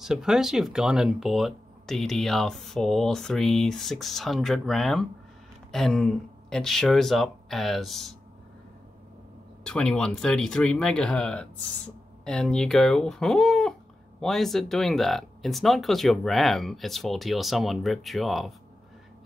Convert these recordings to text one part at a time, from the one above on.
Suppose you've gone and bought DDR4 3600 RAM and it shows up as 2133 megahertz and you go, why is it doing that? It's not because your RAM is faulty or someone ripped you off.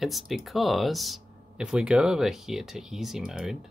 It's because if we go over here to easy mode,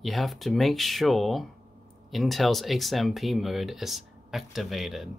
you have to make sure Intel's XMP mode is activated.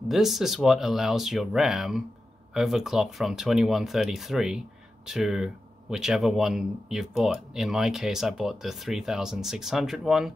This is what allows your RAM overclock from 2133 to whichever one you've bought. In my case, I bought the 3600 one.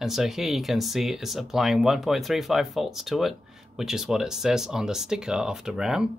And so here you can see it's applying 1.35 volts to it, which is what it says on the sticker of the RAM.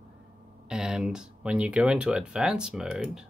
And when you go into advanced mode,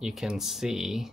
you can see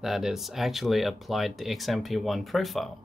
that it's actually applied the XMP1 profile.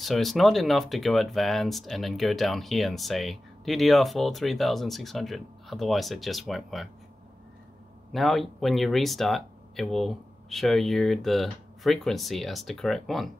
So it's not enough to go advanced and then go down here and say DDR4 3600, otherwise it just won't work. Now when you restart, it will show you the frequency as the correct one.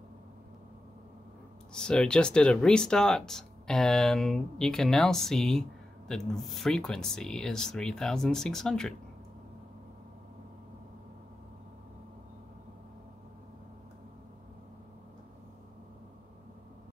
So just did a restart and you can now see the frequency is 3600.